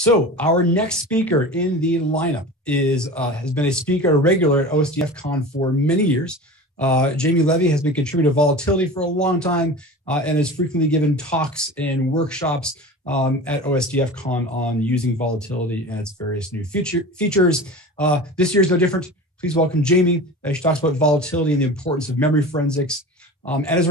So our next speaker in the lineup is uh, has been a speaker regular at OSDF Con for many years. Uh, Jamie Levy has been contributing to volatility for a long time uh, and has frequently given talks and workshops um, at OSDF Con on using volatility and its various new feature, features. Uh, this year is no different. Please welcome Jamie. she talks about volatility and the importance of memory forensics. Um, and as a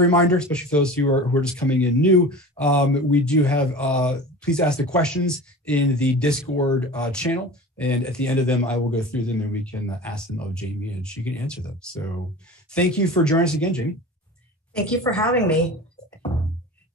reminder, especially for those who are, who are just coming in new, um, we do have, uh, please ask the questions in the Discord uh, channel. And at the end of them, I will go through them and we can ask them of Jamie and she can answer them. So thank you for joining us again, Jamie. Thank you for having me.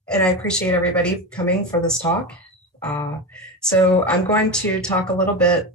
And I appreciate everybody coming for this talk. Uh, so I'm going to talk a little bit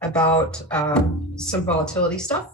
about uh, some volatility stuff.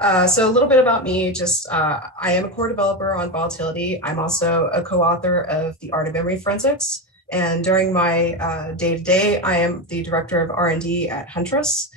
Uh, so a little bit about me, just uh, I am a core developer on volatility. I'm also a co-author of The Art of Memory Forensics. And during my uh, day-to-day, I am the director of R&D at Huntress.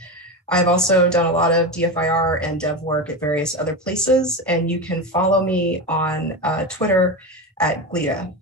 I've also done a lot of DFIR and dev work at various other places, and you can follow me on uh, Twitter at gleeda.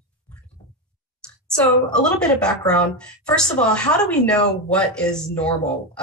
So a little bit of background. First of all, how do we know what is normal?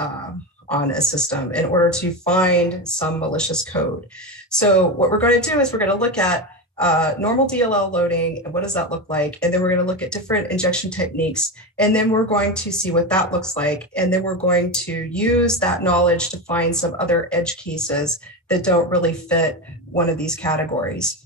On a system in order to find some malicious code. So what we're going to do is we're going to look at uh, normal DLL loading and what does that look like? And then we're going to look at different injection techniques. And then we're going to see what that looks like. And then we're going to use that knowledge to find some other edge cases that don't really fit one of these categories.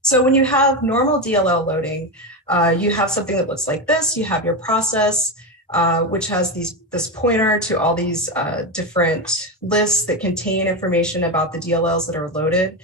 So when you have normal DLL loading, uh, you have something that looks like this. You have your process. Uh, which has these this pointer to all these uh, different lists that contain information about the DLLs that are loaded.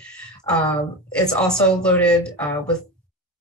Uh, it's also loaded uh, with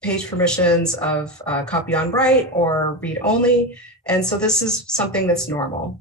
page permissions of uh, copy on write or read only. And so this is something that's normal.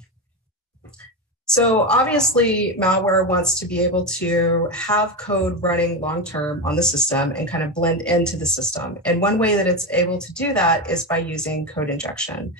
So obviously malware wants to be able to have code running long-term on the system and kind of blend into the system. And one way that it's able to do that is by using code injection.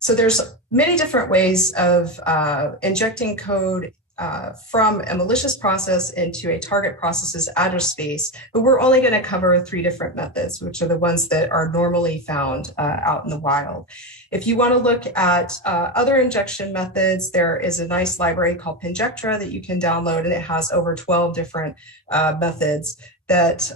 So there's many different ways of uh, injecting code uh, from a malicious process into a target process's address space, but we're only going to cover three different methods, which are the ones that are normally found uh, out in the wild. If you want to look at uh, other injection methods, there is a nice library called Pinjectra that you can download, and it has over 12 different uh, methods that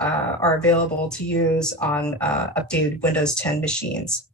uh, are available to use on uh, updated Windows 10 machines.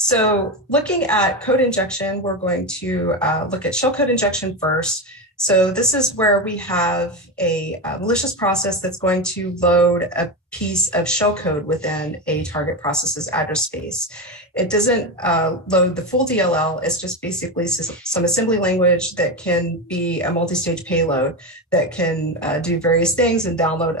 So looking at code injection, we're going to uh, look at shellcode injection first. So this is where we have a, malicious process that's going to load a piece of shellcode within a target process's address space. It doesn't uh, load the full DLL. It's just basically some assembly language that can be a multi-stage payload that can uh, do various things and download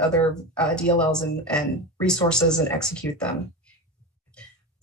other uh, DLLs and, and resources and execute them.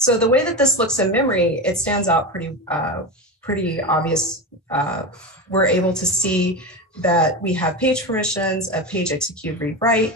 So the way that this looks in memory, it stands out pretty, uh, pretty obvious. Uh, we're able to see that we have page permissions, a page execute read write.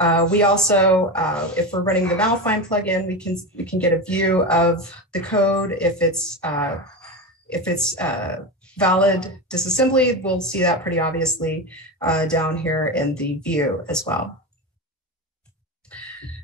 Uh, we also, uh, if we're running the Malfind plugin, we can we can get a view of the code. If it's uh, if it's uh, valid disassembly, we'll see that pretty obviously down here in the view as well.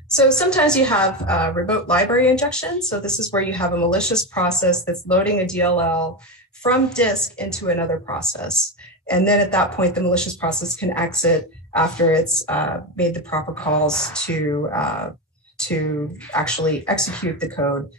So sometimes you have uh, remote library injection. So this is where you have a malicious process that's loading a DLL from disk into another process. And then at that point, the malicious process can exit after it's uh, made the proper calls to, uh, to actually execute the code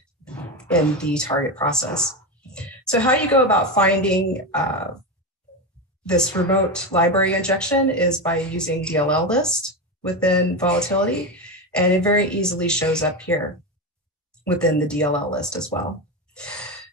in the target process. So how you go about finding uh, this remote library injection is by using DLL list within volatility. And it very easily shows up here within the DLL list as well.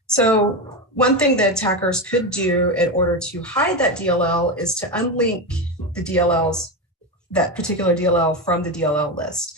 So one thing that attackers could do in order to hide that DLL is to unlink the DLLs, that particular DLL from the DLL list.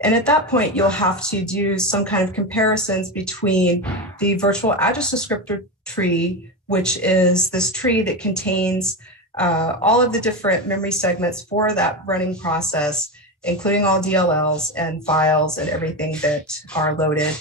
And at that point, you'll have to do some kind of comparisons between the virtual address descriptor tree, which is this tree that contains uh, all of the different memory segments for that running process including all DLLs and files and everything that are loaded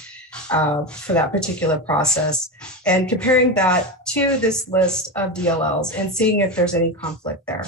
uh, for that particular process, and comparing that to this list of DLLs and seeing if there's any conflict there.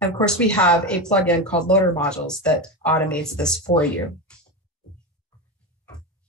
And of course, we have a plugin called Loader Modules that automates this for you.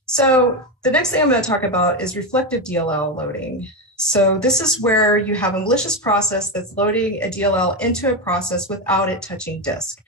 So the next thing I'm going to talk about is reflective DLL loading. So this is where you have a malicious process that's loading a DLL into a process without it touching disk.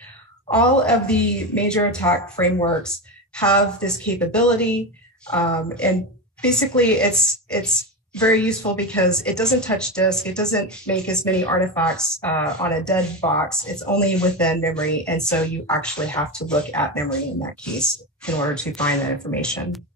All of the major attack frameworks have this capability. Um, and basically it's, it's very useful because it doesn't touch disk. It doesn't make as many artifacts uh, on a dead box. It's only within memory. And so you actually have to look at memory in that case in order to find that information.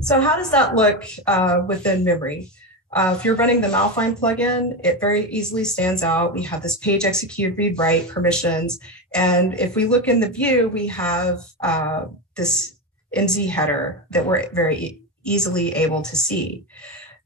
So how does that look uh, within memory? Uh, if you're running the Malfind plugin, it very easily stands out. We have this page execute, read, write permissions. And if we look in the view, we have uh, this MZ header that we're very easily able to see.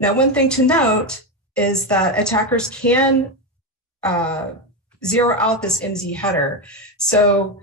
Now, one thing to note is that attackers can uh, zero out this MZ header. So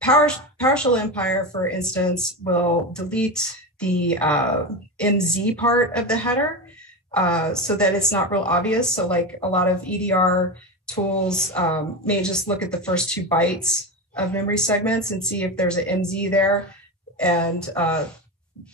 Power, PowerShell Empire, for instance, will delete the uh, MZ part of the header uh, so that it's not real obvious. So like a lot of EDR tools um, may just look at the first two bytes of memory segments and see if there's an MZ there and uh,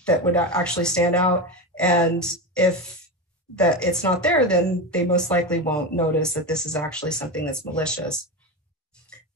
that would actually stand out. And if that it's not there, then they most likely won't notice that this is actually something that's malicious.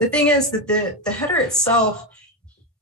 The thing is that the, the header itself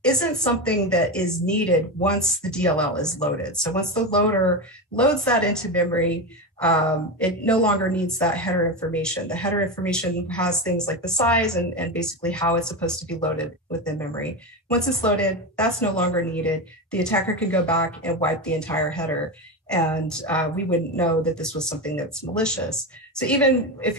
isn't something that is needed once the DLL is loaded. So once the loader loads that into memory, um, it no longer needs that header information. The header information has things like the size and, and basically how it's supposed to be loaded within memory. Once it's loaded, that's no longer needed. The attacker can go back and wipe the entire header and uh, we wouldn't know that this was something that's malicious. So even if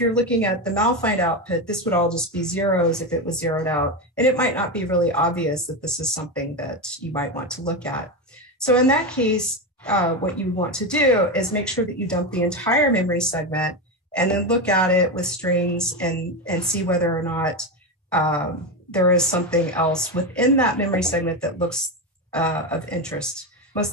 you're looking at the malfind output, this would all just be zeros if it was zeroed out, and it might not be really obvious that this is something that you might want to look at. So in that case, uh, what you want to do is make sure that you dump the entire memory segment and then look at it with strings and, and see whether or not um, there is something else within that memory segment that looks uh, of interest most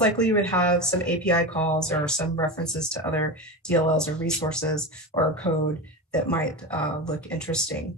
likely you would have some API calls or some references to other DLLs or resources or code that might uh, look interesting.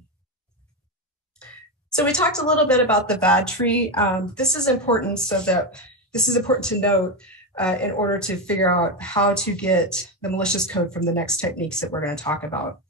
So we talked a little bit about the VAD tree. Um, this is important so that this is important to note uh, in order to figure out how to get the malicious code from the next techniques that we're going to talk about.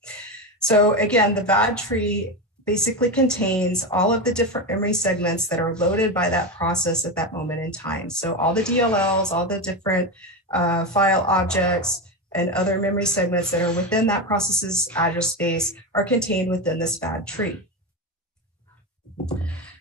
So again, the VAD tree basically contains all of the different memory segments that are loaded by that process at that moment in time. So all the DLLs, all the different uh, file objects, and other memory segments that are within that process's address space are contained within this VAD tree.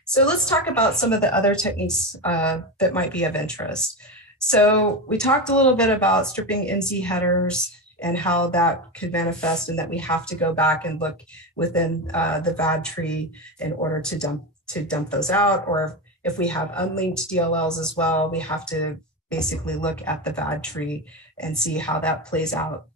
So let's talk about some of the other techniques uh, that might be of interest. So we talked a little bit about stripping MZ headers and how that could manifest and that we have to go back and look within uh, the VAD tree in order to dump to dump those out or if we have unlinked DLLs as well, we have to basically look at the VAD tree and see how that plays out.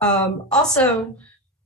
Um, also,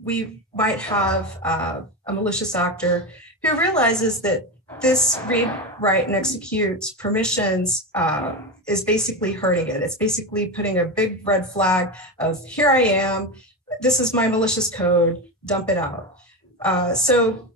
we might have uh, a malicious actor who realizes that this read, write, and execute permissions uh, is basically hurting it. It's basically putting a big red flag of here I am, this is my malicious code, dump it out. Uh, so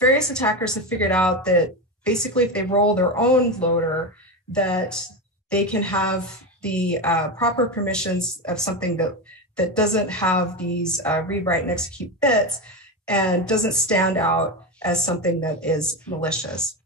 various attackers have figured out that basically if they roll their own loader, that they can have the uh, proper permissions of something that, that doesn't have these uh, read, write, and execute bits and doesn't stand out as something that is malicious.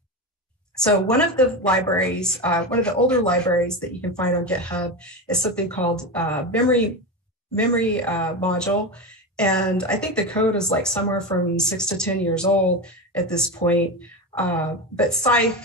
So one of the libraries, uh, one of the older libraries that you can find on GitHub is something called uh, memory memory uh, module. And I think the code is like somewhere from six to 10 years old at this point. Uh, but Scythe,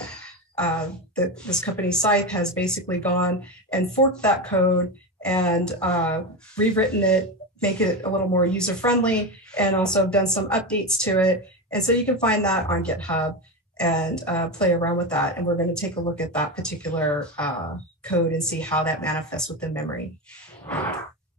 uh, the, this company Scythe has basically gone and forked that code and uh, rewritten it, make it a little more user friendly, and also done some updates to it and so you can find that on GitHub and uh, play around with that. And we're going to take a look at that particular uh, code and see how that manifests within memory.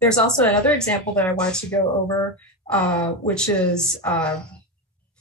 There's also another example that I wanted to go over, uh, which is uh,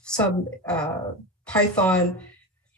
some uh, Python,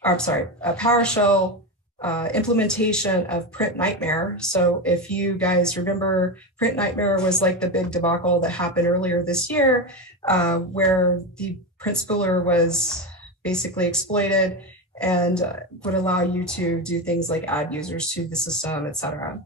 or I'm sorry, a PowerShell uh, implementation of Print Nightmare. So if you guys remember, Print Nightmare was like the big debacle that happened earlier this year, uh, where the print spooler was basically exploited and uh, would allow you to do things like add users to the system, et cetera.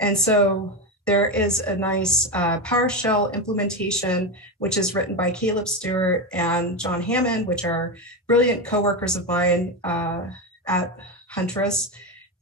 And so there is a nice uh, PowerShell implementation, which is written by Caleb Stewart and John Hammond, which are brilliant coworkers of mine uh, at Huntress.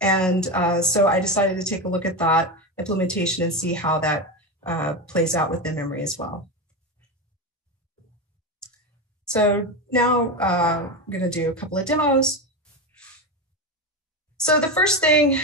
And uh, so I decided to take a look at that implementation and see how that uh, plays out within memory as well. So now uh, I'm going to do a couple of demos. So the first thing,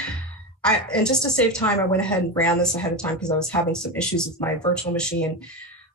I, and just to save time, I went ahead and ran this ahead of time because I was having some issues with my virtual machine.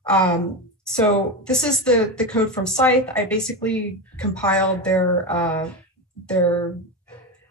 Um, so this is the, the code from Scythe. I basically compiled their, uh, their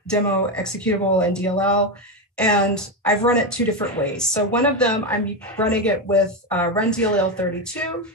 demo executable and DLL, and I've run it two different ways. So one of them, I'm running it with uh, run DLL 32,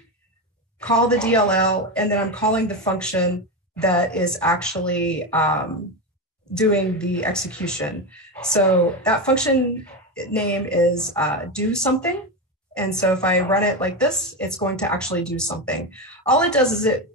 call the DLL, and then I'm calling the function that is actually um, doing the execution. So that function name is uh, do something. And so if I run it like this, it's going to actually do something. All it does is it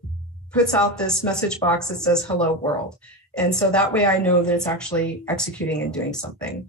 puts out this message box that says hello world. And so that way I know that it's actually executing and doing something.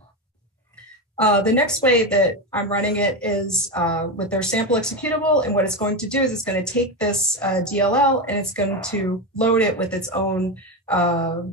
Uh, the next way that I'm running it is uh, with their sample executable. And what it's going to do is it's going to take this uh, DLL and it's going to load it with its own uh,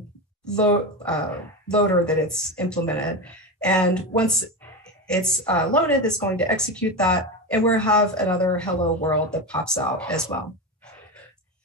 lo uh, loader that it's implemented. And once it's uh, loaded, it's going to execute that. And we'll have another hello world that pops out as well.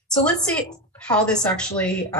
So let's see how this actually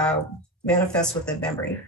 manifests within memory.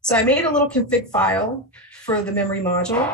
So I made a little config file for the memory module.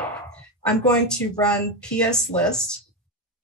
I'm going to run ps list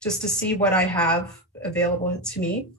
just to see what I have available to me.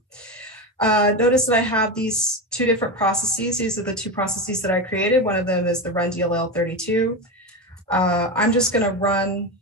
Uh, notice that I have these two different processes. These are the two processes that I created. One of them is the run DLL 32. Uh, I'm just going to run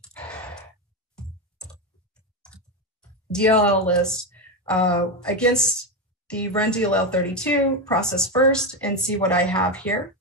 DLL list uh, against the run DLL 32 process first and see what I have here.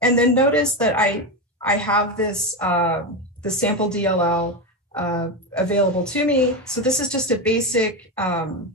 And then notice that I, I have this, uh, the sample DLL uh, available to me. So this is just a basic, um,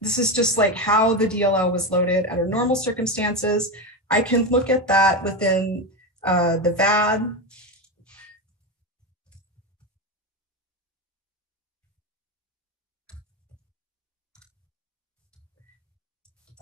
this is just like how the DLL was loaded under normal circumstances. I can look at that within uh, the VAD.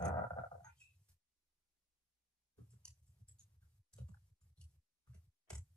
Uh,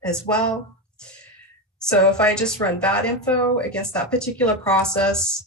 as well. So if I just run VAD info against that particular process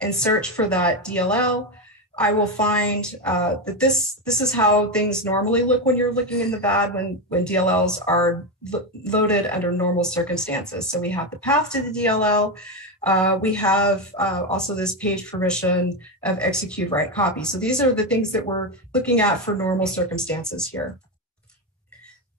and search for that DLL, I will find uh, that this this is how things normally look when you're looking in the VAD when, when DLLs are lo loaded under normal circumstances. So we have the path to the DLL. Uh, we have uh, also this page permission of execute write copy. So these are the things that we're looking at for normal circumstances here.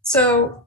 So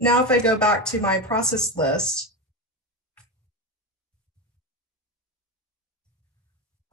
now if I go back to my process list,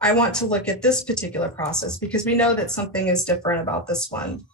I want to look at this particular process because we know that something is different about this one.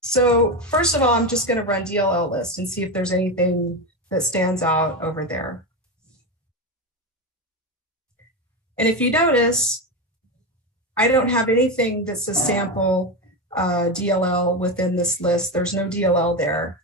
So first of all, I'm just going to run DLL list and see if there's anything that stands out over there. And if you notice, I don't have anything that's a sample uh, DLL within this list. There's no DLL there.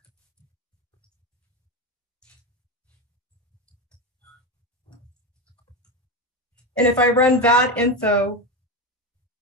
And if I run VAD info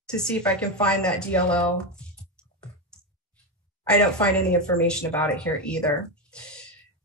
to see if I can find that DLL, I don't find any information about it here either.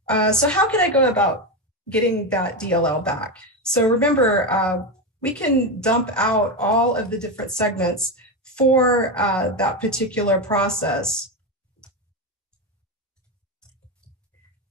Uh, so how can I go about getting that DLL back? So remember, uh, we can dump out all of the different segments for uh, that particular process.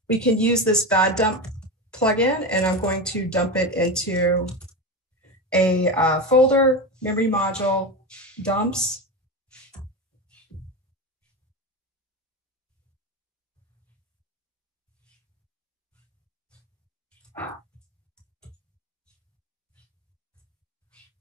We can use this VAD dump plugin, and I'm going to dump it into a uh, folder, memory module, dumps.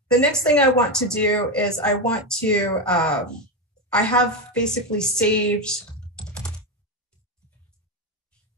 The next thing I want to do is I want to, um, I have basically saved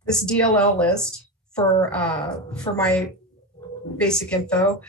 this DLL list for, uh, for my basic info.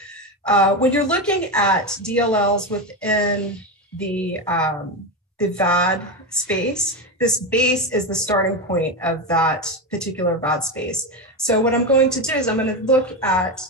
Uh, when you're looking at DLLs within the, um, the VAD space, this base is the starting point of that particular VAD space. So what I'm going to do is I'm going to look at,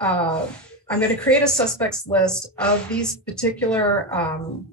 uh, I'm going to create a suspects list of these particular um,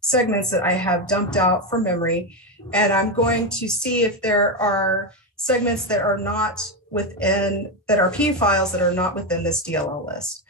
segments that I have dumped out from memory. And I'm going to see if there are segments that are not within, that are PE files that are not within this DLL list.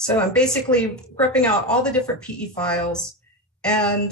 So I'm basically ripping out all the different PE files. And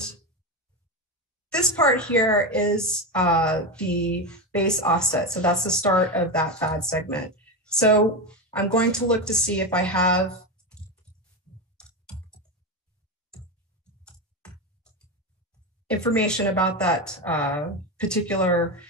this part here is uh, the base offset. So that's the start of that VAD segment. So I'm going to look to see if I have information about that uh, particular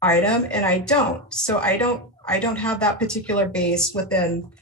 item and I don't. So I don't I don't have that particular base within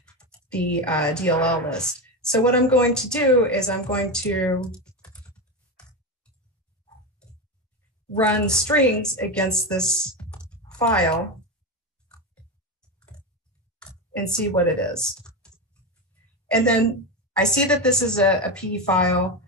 the uh, DLL list. So what I'm going to do is I'm going to run strings against this file and see what it is. And then I see that this is a, a PE file.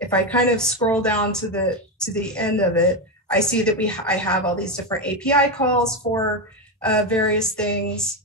If I kind of scroll down to the to the end of it, I see that we I have all these different API calls for uh, various things.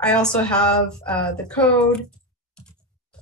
I also have uh, the code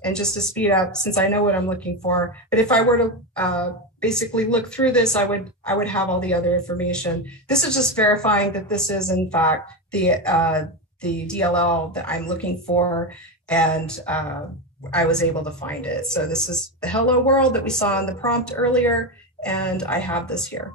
and just to speed up since I know what I'm looking for. But if I were to uh, basically look through this, I would I would have all the other information. This is just verifying that this is in fact the uh, the DLL that I'm looking for, and uh, I was able to find it. So this is the hello world that we saw in the prompt earlier, and I have this here.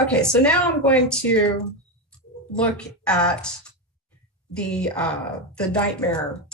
Okay, so now I'm going to look at the uh, the nightmare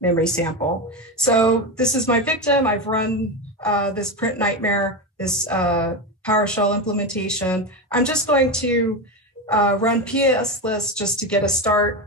memory sample. So this is my victim. I've run uh, this print nightmare, this uh, PowerShell implementation. I'm just going to uh, run PS list just to get a start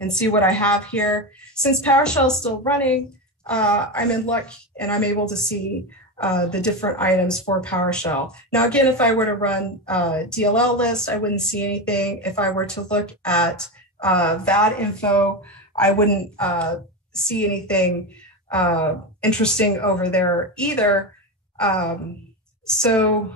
and see what I have here. Since PowerShell is still running, uh, I'm in luck and I'm able to see uh, the different items for PowerShell. Now, again, if I were to run uh, DLL list, I wouldn't see anything. If I were to look at uh, VAD info, I wouldn't uh, see anything uh, interesting over there either. Um, so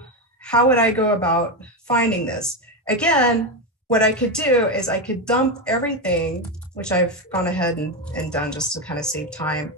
how would I go about finding this? Again, what I could do is I could dump everything, which I've gone ahead and, and done just to kind of save time,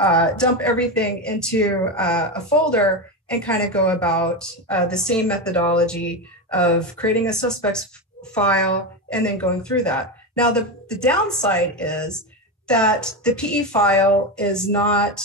uh, dump everything into uh, a folder and kind of go about uh, the same methodology of creating a suspects file and then going through that. Now, the, the downside is that the PE file is not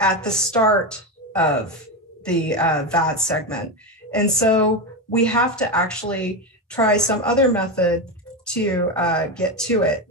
at the start of the uh, VAD segment. And so we have to actually try some other method to uh, get to it.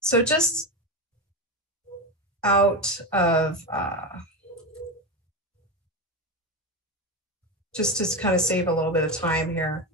So just out of, uh, just to kind of save a little bit of time here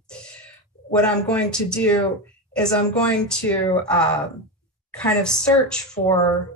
what I'm going to do is I'm going to um, kind of search for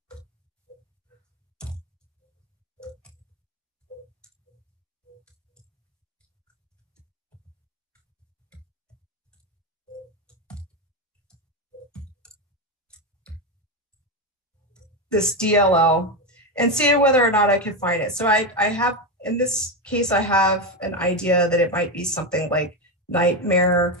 this DLL and see whether or not I can find it. So I, I have in this case, I have an idea that it might be something like nightmare.dll,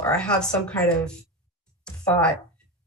or I have some kind of thought,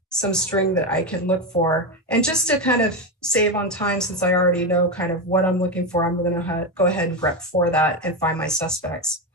some string that I can look for. And just to kind of save on time, since I already know kind of what I'm looking for, I'm going to go ahead and grep for that and find my suspects.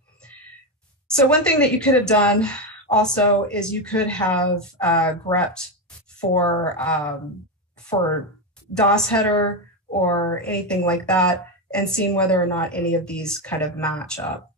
So one thing that you could have done also is you could have uh, grepped for um, for DOS header or anything like that, and seeing whether or not any of these kind of match up.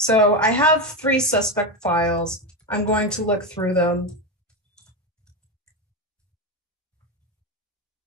So I have three suspect files. I'm going to look through them.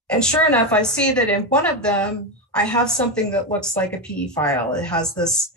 And sure enough, I see that in one of them, I have something that looks like a PE file. It has this,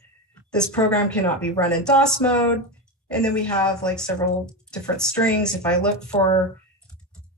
this program cannot be run in DOS mode. And then we have like several different strings. If I look for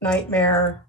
nightmare,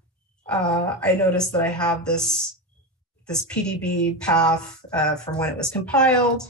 uh, I notice that I have this, this PDB path uh, from when it was compiled.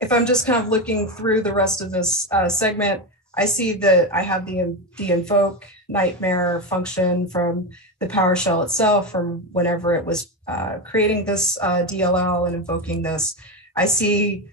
If I'm just kind of looking through the rest of this uh, segment, I see that I have the, the invoke nightmare function from the PowerShell itself from whenever it was uh, creating this uh, DLL and invoking this. I see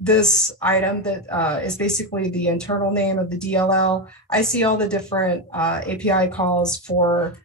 this item that uh, is basically the internal name of the DLL. I see all the different uh, API calls for,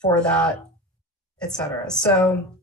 for that, etc. So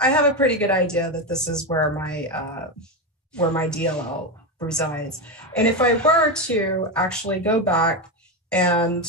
I have a pretty good idea that this is where my uh, where my DLL resides. And if I were to actually go back and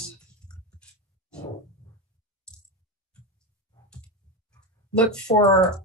look for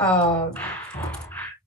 uh,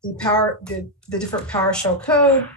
the power, the, the different PowerShell code,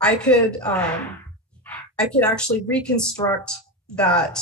I could, um, I could actually reconstruct that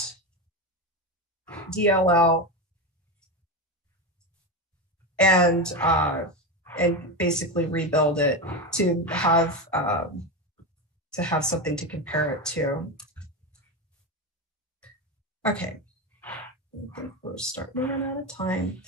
DLL and uh, and basically rebuild it to have um, to have something to compare it to. Okay, I think we're starting to run out of time.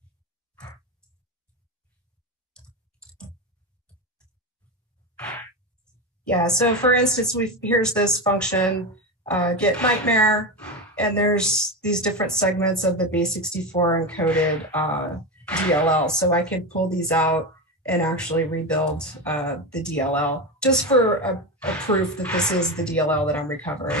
Yeah, so for instance, we here's this function, uh, get nightmare, and there's these different segments of the base64 encoded uh, DLL. So I could pull these out and actually rebuild uh, the DLL just for a, a, proof that this is the DLL that I'm recovering.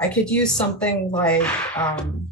I could use something like um,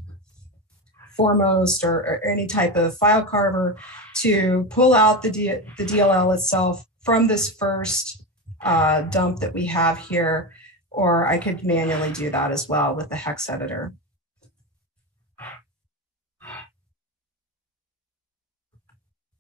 Foremost or, or, any type of file carver to pull out the, D, the DLL itself from this first uh, dump that we have here, or I could manually do that as well with the hex editor.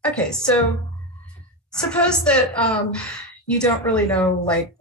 Okay, so suppose that um, you don't really know like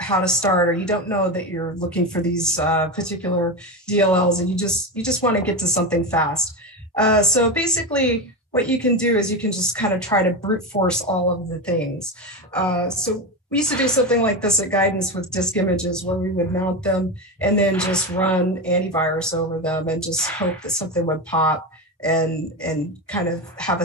how to start or you don't know that you're looking for these uh, particular DLLs and you just you just want to get to something fast. Uh, so basically what you can do is you can just kind of try to brute force all of the things. Uh, so we used to do something like this at guidance with disk images where we would mount them and then just run antivirus over them and just hope that something would pop and and kind of have a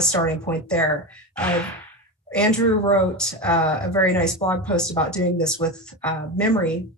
starting point there. Uh, Andrew wrote uh, a very nice blog post about doing this with uh, memory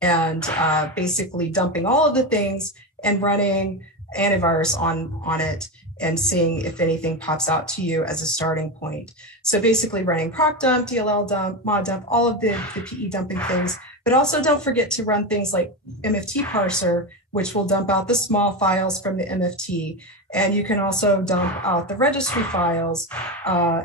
and uh, basically dumping all of the things and running antivirus on on it and seeing if anything pops out to you as a starting point. So basically running proc dump, DLL dump, mod dump, all of the, the PE dumping things, but also don't forget to run things like MFT parser, which will dump out the small files from the MFT. And you can also dump out the registry files uh,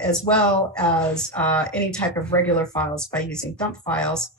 as well as uh, any type of regular files by using dump files.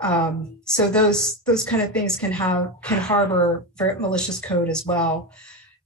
Um, so those those kind of things can have can harbor malicious code as well.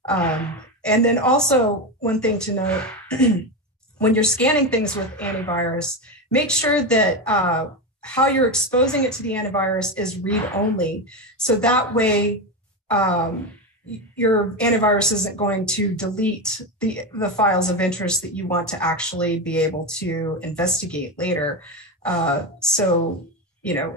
Um, and then also one thing to note, when you're scanning things with antivirus, make sure that uh, how you're exposing it to the antivirus is read only. So that way um, your antivirus isn't going to delete the, the files of interest that you want to actually be able to investigate later. Uh, so, you know,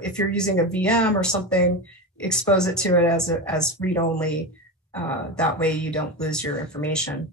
if you're using a VM or something, expose it to it as, a, as read only uh, that way you don't lose your information.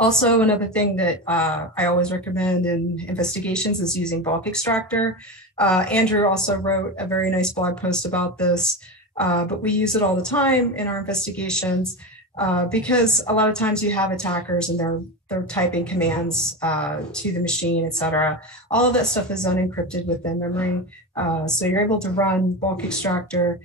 Also, another thing that uh, I always recommend in investigations is using bulk extractor. Uh, Andrew also wrote a very nice blog post about this, uh, but we use it all the time in our investigations uh, because a lot of times you have attackers and they're they're typing commands uh, to the machine, etc. All of that stuff is unencrypted within memory, uh, so you're able to run bulk extractor,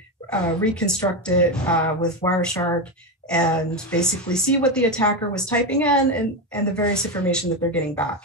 reconstruct it with Wireshark, and basically see what the attacker was typing in and, and the various information that they're getting back.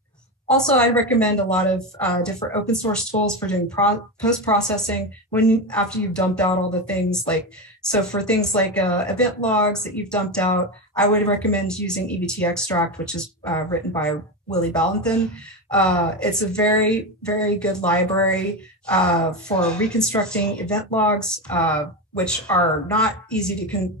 Also, I recommend a lot of uh, different open source tools for doing pro post processing when after you've dumped out all the things like so for things like uh, event logs that you've dumped out, I would recommend using EVTXtract, which is uh, written by Willi Ballenthin. Uh, it's a very very good library uh, for reconstructing event logs uh, which are not easy to con-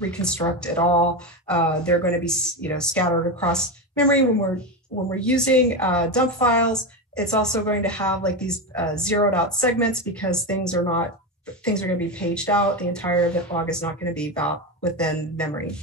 reconstruct at all. They're going to be, you know, scattered across memory when we're when we're using uh, dump files. It's also going to have like these uh, zeroed out segments because things are not things are going to be paged out. The entire event log is not going to be within memory.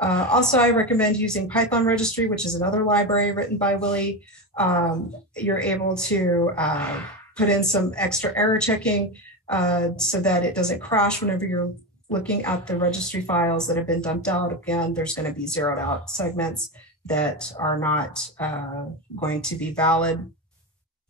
Uh, also, I recommend using Python Registry, which is another library written by Willi. Um, you're able to uh, put in some extra error checking uh, so that it doesn't crash whenever you're looking at the registry files that have been dumped out. Again, there's going to be zeroed out segments that are not uh, going to be valid.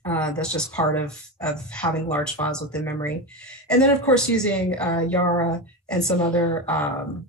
Uh, that's just part of, of having large files within memory. And then, of course, using uh, Yara and some other um,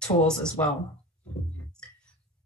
tools as well.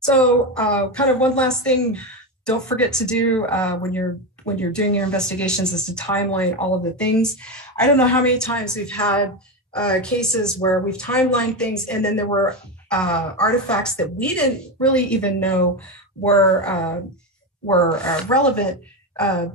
So uh, kind of one last thing, don't forget to do uh, when you're when you're doing your investigations is to timeline all of the things. I don't know how many times we've had uh, cases where we've timelined things and then there were uh, artifacts that we didn't really even know were uh, were uh, relevant, uh,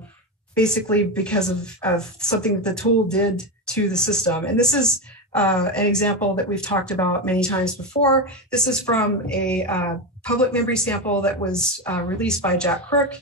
basically because of, of something that the tool did to the system. And this is uh, an example that we've talked about many times before. This is from a public memory sample that was released by Jack Crook.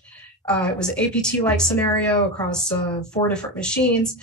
Uh, it was an APT-like scenario across uh, four different machines.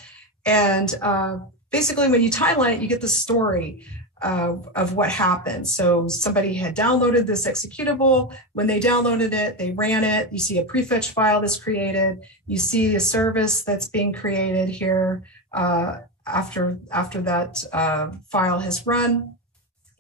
And uh, basically when you timeline it, you get the story of what happened. So somebody had downloaded this executable. When they downloaded it, they ran it. You see a prefetch file that's created. You see a service that's being created here uh, after, after that uh, file has run.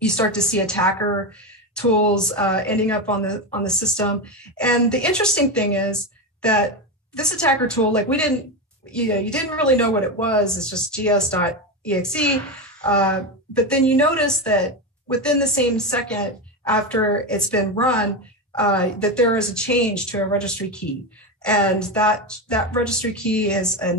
You start to see attacker tools uh, ending up on the on the system. And the interesting thing is that this attacker tool, like we didn't, you know, you didn't really know what it was. It's just gs.exe. Uh, but then you notice that within the same second after it's been run, uh, that there is a change to a registry key. And that, that registry key is in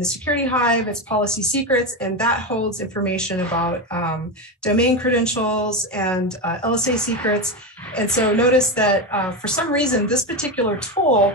the security hive, it's policy secrets, and that holds information about um, domain credentials and uh, LSA secrets. And so notice that uh, for some reason, this particular tool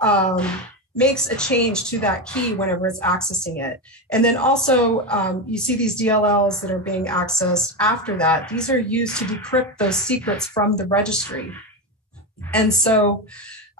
um, makes a change to that key whenever it's accessing it. And then also um, you see these DLLs that are being accessed after that. These are used to decrypt those secrets from the registry. And so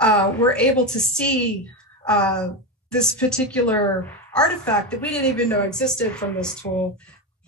uh, we're able to see uh, this particular artifact that we didn't even know existed from this tool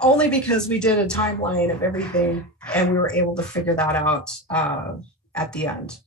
only because we did a timeline of everything and we were able to figure that out uh, at the end.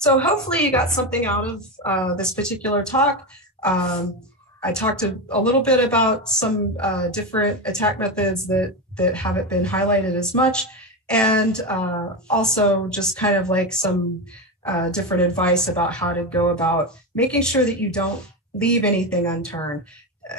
So hopefully you got something out of uh, this particular talk. Um, I talked a, a, little bit about some uh, different attack methods that, that haven't been highlighted as much, and uh, also just kind of like some uh, different advice about how to go about making sure that you don't leave anything unturned.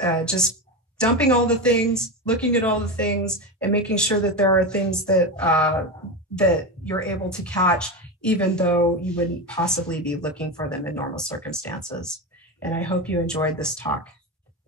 Uh, just dumping all the things, looking at all the things, and making sure that there are things that uh, that you're able to catch even though you wouldn't possibly be looking for them in normal circumstances. And I hope you enjoyed this talk.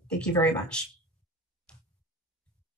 Thank you very much.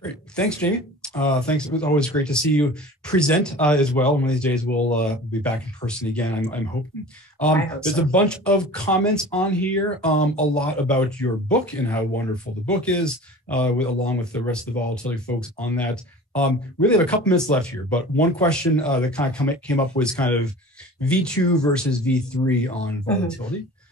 Great. Thanks, Jamie. Uh, thanks. It was always great to see you present uh, as well. One of these days we'll uh, be back in person again, I'm, I'm hoping. Um, hope there's so. a bunch of comments on here, um, a lot about your book and how wonderful the book is, uh, with, along with the rest of the volatility folks on that. Um, we really have a couple minutes left here, but one question uh, that kind of come, came up was kind of V2 versus V3 on mm-hmm. volatility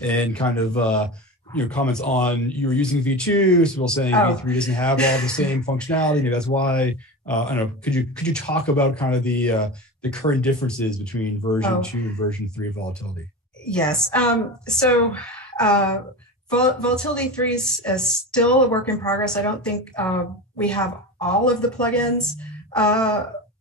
mm-hmm. and kind of uh, you know comments on you were using V2, so people saying oh. V3 doesn't have all the same functionality. Maybe that's why. Uh, I don't know. Could you could you talk about kind of the uh, the current differences between version Oh. two and version three of volatility. Yes. Um, so uh, Vol- Volatility 3 is, is still a work in progress. I don't think uh, we have all of the plugins uh,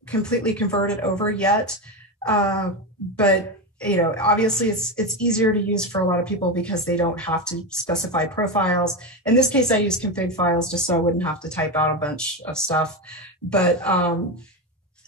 completely converted over yet. Uh, but you know, obviously, it's it's easier to use for a lot of people because they don't have to specify profiles. In this case, I use config files just so I wouldn't have to type out a bunch of stuff. But um,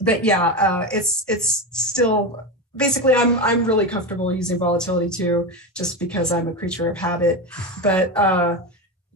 but yeah, uh, it's it's still basically I'm I'm really comfortable using volatility two, just because I'm a creature of habit. But uh,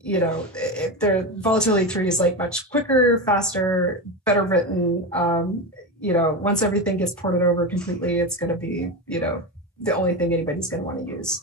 you know, it, there volatility three is like much quicker, faster, better written. Um, you know, once everything gets ported over completely, it's going to be you know the only thing anybody's going to want to use.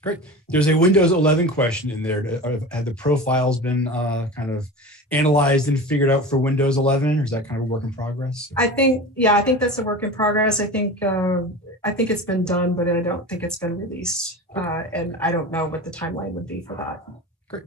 Great. There's a Windows 11 question in there. To, uh, have the profiles been uh, kind of analyzed and figured out for Windows 11, or is that kind of a work in progress? I think yeah, I think that's a work in progress. I think uh, I think it's been done, but I don't think it's been released, uh, and I don't know what the timeline would be for that. Great.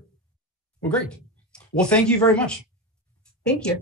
Well, great. Well, thank you very much. Thank you.